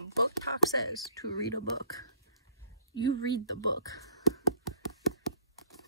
BookTok says to read a book, you read the book.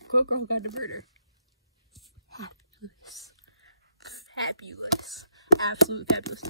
Girl Guide to Murder. Fabulous. Fabulous. Absolute fabulous.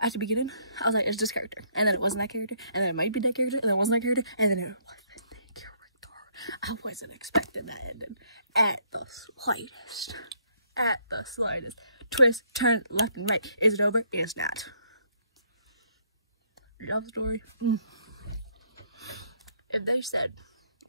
At the beginning, I was like, it's this character. And then it wasn't that character. And then it might be that character. And then it wasn't that character. And then it wasn't that character. I wasn't expecting that ending. At the slightest. At the slightest. Twist, turn left and right. Is it over? It is not. Love story. Mm. If they said,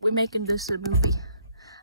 we're making this a movie,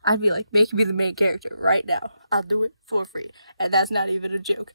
I'd be like, make me the main character right now. I'll do it for free. And that's not even a joke.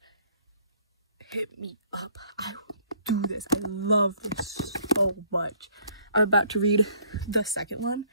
Hit me up. I will do this. I love this so much. I'm about to read the second one.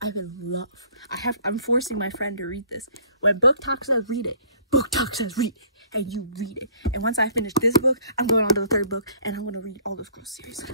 I would love. I have. I'm forcing my friend to read this. When BookTok says read it, BookTok says read it, and you read it. And once I finish this book, I'm going on to the third book, and I'm gonna read all those girls series.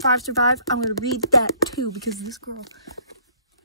Five Survive. I'm gonna read that too because this girl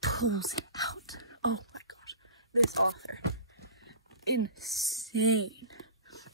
pulls it out. Oh my gosh, this author, insane.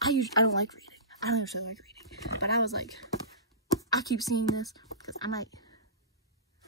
I usually I don't like reading. I don't usually like reading, but I was like, I keep seeing this because I might,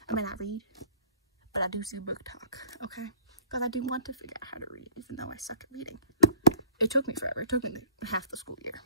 I might not read, but I do see BookTok, okay? Because I do want to figure out how to read, even though I suck at reading. It took me forever. It took me half the school year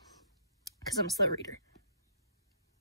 because I'm a slow reader.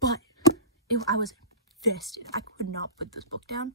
But it, I was invested. I could not put this book down.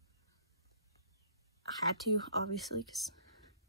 I had to, obviously, because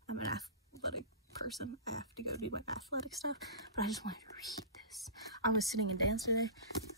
I'm an athletic person. I have to go do my athletic stuff. But I just wanted to read this. I was sitting in dance today.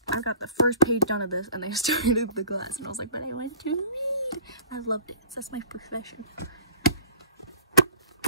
I got the first page done of this, and I started the class, and I was like, but I want to read. I love dance. That's my profession.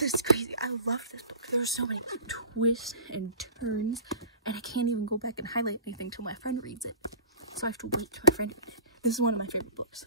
This is crazy. I love this book. There's so many twists and turns, and I can't even go back and highlight anything till my friend reads it. So I have to wait till my friend reads it. This is one of my favorite books.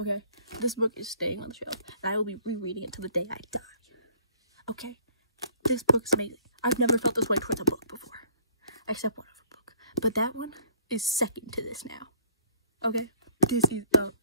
Okay? This book is staying on the shelf, and I will be rereading it till the day I die. Okay? This book's amazing. I've never felt this way towards a book before, except one other book. But that one is second to this now. Okay? This is amazing.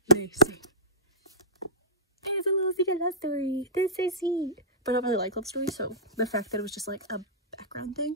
Love story. This is sweet. But I don't really like love stories, so the fact that it was just like a background thing.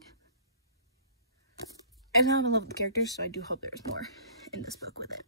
And I'm in love with the characters, so I do hope there's more in this book with it.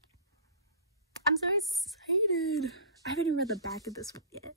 I'm so excited. I haven't even read the back of this one yet.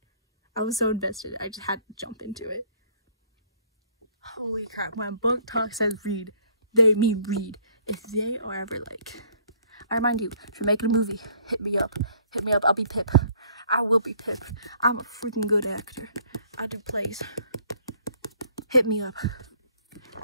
I was so invested, I just had to jump into it. Holy crap, when BookTok says read, they mean read. If they are ever like, I remind you, if you're making a movie, hit me up. Hit me up, I'll be Pip. I will be Pip. I'm a freaking good actor. I do plays. Hit me up.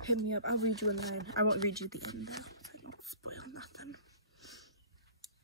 Hit me up. I'll read you a line. I won't read you the end though, so I don't spoil nothing.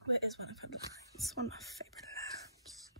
Where is one of her lines? One of my favorite lines.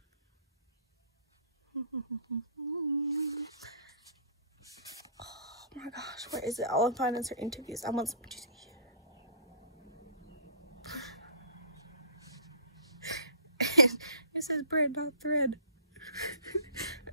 oh my gosh, where is it? All I'm finding her interviews. I want some to see. it says bread, not thread.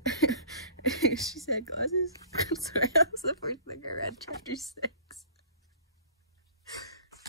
she said glasses. I'm sorry, that was the first thing I read, chapter six.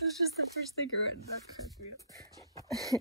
It was just the first thing I read. That cracked me up.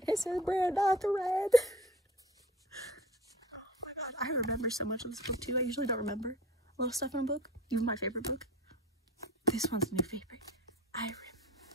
it says bread, not thread. Oh my god, I remember so much of this book too. I usually don't remember a lot of stuff in a book. Even my favorite book. This one's a new favorite. I remember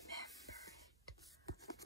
it.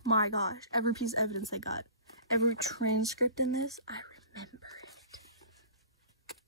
My gosh, every piece of evidence I got, every transcript in this, I remember it.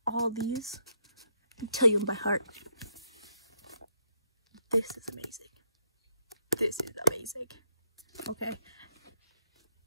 All these, I tell you by heart. This is amazing. This is amazing. Okay.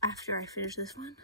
After I finish this one,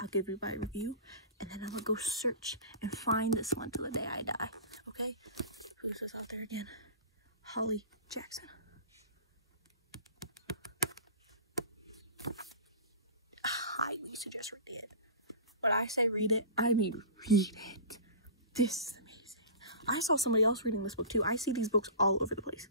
I'll give you my review, and then I'm gonna go search and find this one till the day I die. Okay? Who's this out there again? Holly Jackson. Highly suggest reading it. When I say read it, I mean read it. This is amazing. I saw somebody else reading this book too. I see these books all over the place.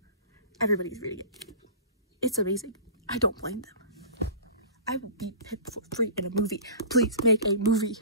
Everybody's reading it. It's amazing. I don't blame them. I would be Pip for free in a movie. Please make a movie.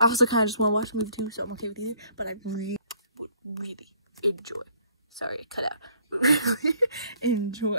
I also kind of just want to watch a movie too, so I'm okay with either. But I really would really enjoy. Sorry, cut out. Enjoy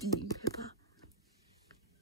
being Pippa.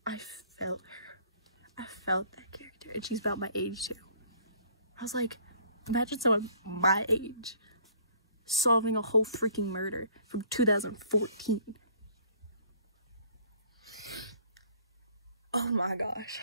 I felt her. I felt that and she's about my age too. I was like, imagine someone my age solving a whole freaking murder from 2014. Oh my gosh.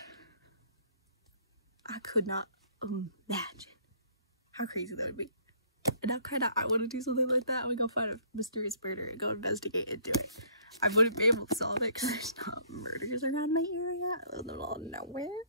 I could not imagine how crazy that would be. And how kind of I want to do something like that. I We go find a mysterious murder and go investigate into it. I wouldn't be able to solve it because there's not murders around my area. I live in the nowhere.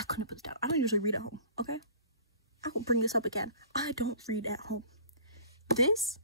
I couldn't put this down. I don't usually read at home, okay? I will bring this up again. I don't read at home. This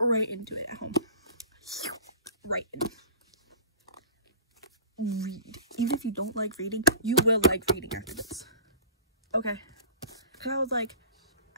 right into it at home. Right in. Read. Even if you don't like reading, you will like reading after this. Okay. Cause I was like,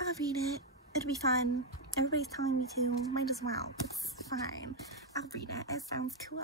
I'll read it. It'll be fun. Everybody's telling me to. Might as well. It's fine. I'll read it. It sounds cool.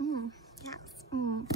Mm, yes. Mm.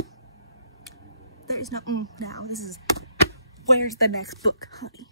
There is no mm now. This is where's the next book, honey?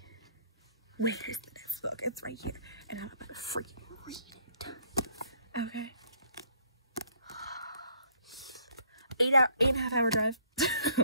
Where's the next book? It's right here. And I'm about to freaking read it. Okay. Eight hour eight and a half hour drive.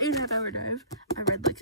Eight and a half hour drive. I read like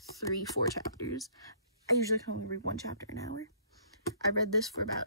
three, four chapters. I usually can only read one chapter an hour. I read this for about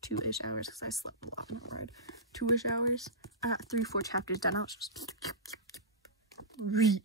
two-ish hours because I slept a lot in the ride. Two-ish hours. I got three, four chapters done. I was just reading.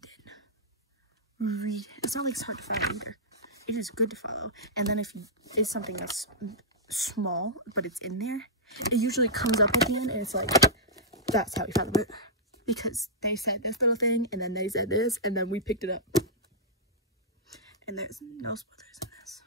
Read. It. It's not like it's hard to follow either. It is good to follow. And then if it's something that's small, but it's in there, it usually comes up at the end and it's like, that's how we found it. Because they said this little thing, and then they said this, and then we picked it up. And there's no spoilers in this.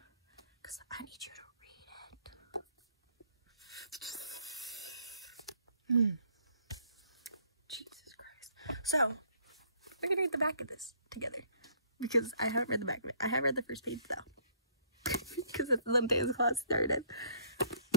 Because I need you to read it. Hmm. Jesus Christ. So, we're gonna read the back of this together. Because I haven't read the back of it. I have read the first page though. Because it's the dance class started.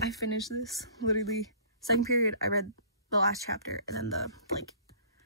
I finished this literally second period I read the last chapter and then the like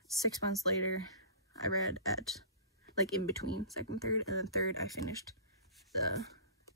six months later I read at like in between second third and then third I finished the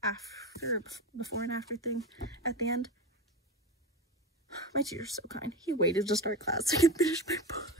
after before and after thing at the end. My teacher's so kind. He waited to start class so I could finish my book.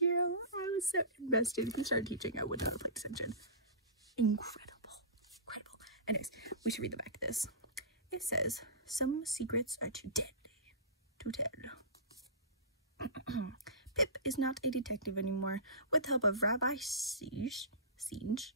You. I was so invested. If he started teaching, I would not have paid attention. Incredible. Incredible. Anyways, we should read the back of this. It says, some secrets are too deadly to tell. Pip is not a detective anymore. With the help of Ravi Siege, Siege,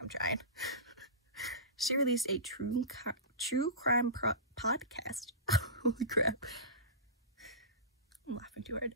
I'm trying. she released a true true crime podcast. Holy crap. I'm laughing too hard.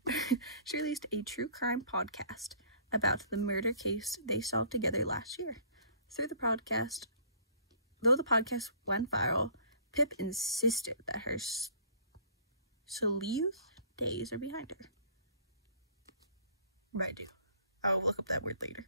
she released a true crime podcast about the murder case they solved together last year. Through the podcast, though the podcast went viral, Pip insisted that her sleuth days are behind her. Right, do. I'll look up that word later.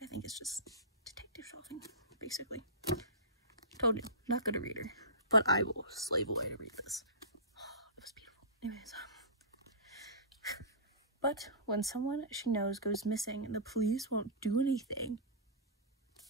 I think it's just detective solving, basically. Told you, not good a reader, but I will slave away to read this. Oh, it was beautiful. Anyways, but when someone she knows goes missing, and the police won't do anything.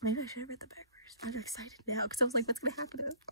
Maybe I should have read the back first. I'm excited now because I was like, what's gonna happen to this?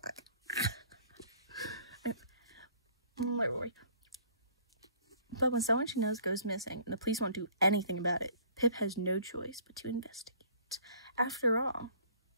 But when someone she knows goes missing and the police won't do anything about it, Pip has no choice but to investigate. After all,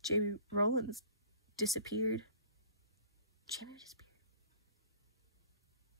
Jamie Rollins disappeared. Jamie disappeared.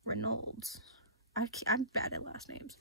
Reynolds. I am bad at last names.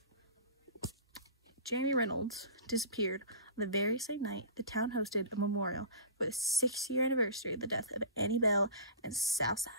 Jamie Reynolds disappeared on the very same night the town hosted a memorial for the six year anniversary of the death of Andie Bell and Sal Singh.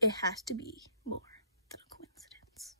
It has to be more than a coincidence.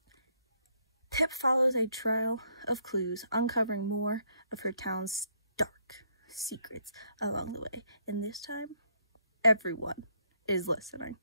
Pip follows a trail of clues, uncovering more of her town's dark secrets along the way. And this time, everyone is listening.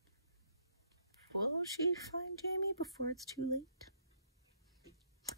Will she find Jamie before it's too late?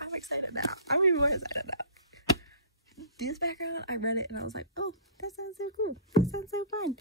I'm excited now. I'm even more excited now. This background, I read it and I was like, oh, that sounds so cool. That sounds so fun.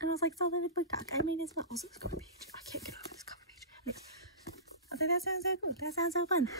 And I was like, it's all over TikTok. I mean, it's what also this cover page. I can't get off this cover page. I was like, that sounds so cool. That sounds so fun.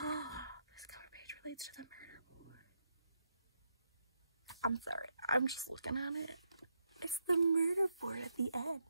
Oh, this cover page relates to the murder board. I'm sorry. I'm just looking at it. It's the murder board at the end.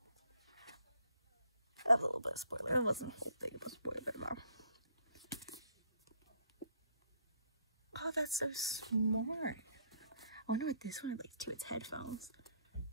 Was a little bit of spoiler. That wasn't thing of a spoiler though. Oh, that's so smart. I wonder what this one relates to. It's headphones.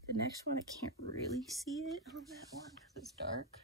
The next one, I can't really see it on that one because it's dark.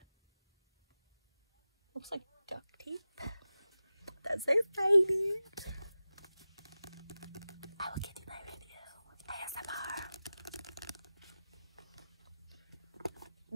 Looks like duct tape. That says baby. I will give you my review. ASMR.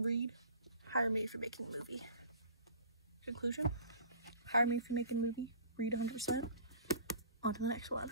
Read. Hire me for making a movie. Conclusion. Hire me for making a movie. Read 100%. On to the next one.